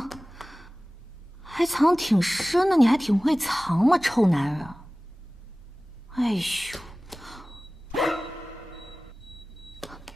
哼，还藏挺深的，你还挺会藏嘛，臭男人。哎呦。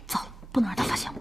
糟了，不能让他发现我。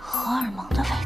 荷尔蒙的味道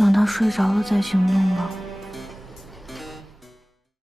等他睡着了再行动吧。